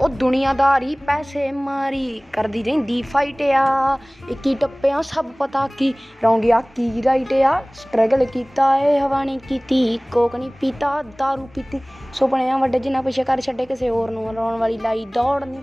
ਉਹ ਦੁਨੀਆਦਾਰੀ ਪੈਸੇ ਮਾਰੀ ਕਰਦੀ ਰਹਿੰਦੀ ਫਾਈਟ ਆ। ਇੱਕੀ ਟੱਪਿਆਂ ਸਭ ਪਤਾ ਕੀ, ਰੌਂਗ ਆ, ਕੀ ਰਾਈਟ ਆ। ਸਟਰਗਲ ਕੀਤਾ ਏ ਹਵਾ ਨਹੀਂ ਕੀਤੀ ਕੋਕ ਨਹੀਂ ਪੀਤਾ, दारू ਪੀਤੀ। ਸੁਪਨਿਆਂ ਵੱਡੇ ਜਿੰਨਾ ਪਿੱਛੇ ਕਰ ਛੱਡੇ ਕਿਸੇ ਹੋਰ ਨੂੰ ਹਰਾਉਣ ਵਾਲੀ ਲਾਈ ਦੌੜ ਨਹੀਂ।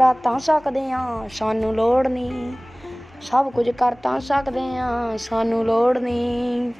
ਰਾਤਾਂ ਸਕਦੇ ਆ, ਸਾਨੂੰ ਲੋੜ ਨਹੀਂ। ਸਭ ਕੁਝ ਕਰ ਤਾਂ ਸਕਦੇ ਆ, ਸਾਨੂੰ ਲੋੜ ਨਹੀਂ।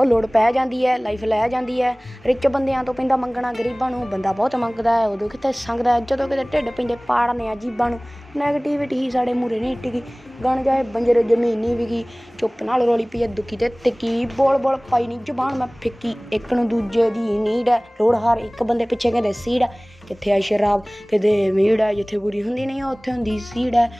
ਉਹ ਲੋੜ ਪੈ ਜਾਂਦੀ ਹੈ ਲਾਈਫ ਲੈ ਜਾਂਦੀ ਹੈ। ਰਿਚ ਬੰਦਿਆਂ ਤੋਂ ਪੈਂਦਾ ਮੰਗਣਾ, ਗਰੀਬਾਂ ਨੂੰ ਬੰਦਾ ਬਹੁਤ ਮੰਗਦਾ ਹੈ, ਉਦੋਂ ਕਿਤੇ ਸੰਗਦਾ ਹੈ, ਜਦੋਂ ਕਿਤੇ ਢਿੱਡ ਪੈਂਦੇ ਪਾੜਨੇ ਆ ਜੀਬਾਂ ਨੂੰ। ਨੈਗੇਟਿਵਿਟੀ ਹੀ ਸਾਡੇ ਮੂਰੇ ਨਹੀਂ ਟਿਕੀ। ਗਣ ਜਾਏ ਬੰਜਰ ਜ਼ਮੀਨ ਨਹੀਂ ਵਿਗੀ ਚੁੱਪ ਨਾਲ ਰੋਲੀ ਪਈ ਹੈ, ਦੁਖੀ ਤੇ ਤਿੱਕੀ। ਬੋਲ ਬੋਲ ਪਾਈ ਨਹੀਂ, ਜ਼ੁਬਾਨ ਮੈਂ ਫਿੱਕੀ, ਇੱਕ ਨੂੰ ਦੂਜੇ ਦੀ ਨੀਡ ਹੈ। ਲੋੜ ਹਰ ਇੱਕ ਬੰਦੇ ਪਿੱਛੇ ਕਹਿੰਦੇ ਸੀੜ ਹੈ। ਕਿੱਥੇ ਆ ਸ਼ਰਾਬ? ਕਿਤੇ ਮੀੜ ਹੈ? ਜਿੱਥੇ ਪੂਰੀ ਹੁੰਦੀ ਨਹੀਂ, ਉੱਥੇ ਹੁੰਦੀ ਸੀੜ ਹੈ।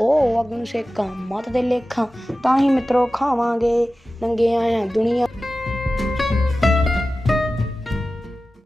ਉਹ ਅੱਗ ਨੂੰ ਸੇਕਾਂ, ਮਤ ਦੇ ਲੇਖਾਂ, ਤਾਂ ਹੀ ਮਿੱਤਰੋ, ਖਾਵਾਂਗੇ। ਨੰਗੇ ਆਇਆ ਦੁਨੀਆ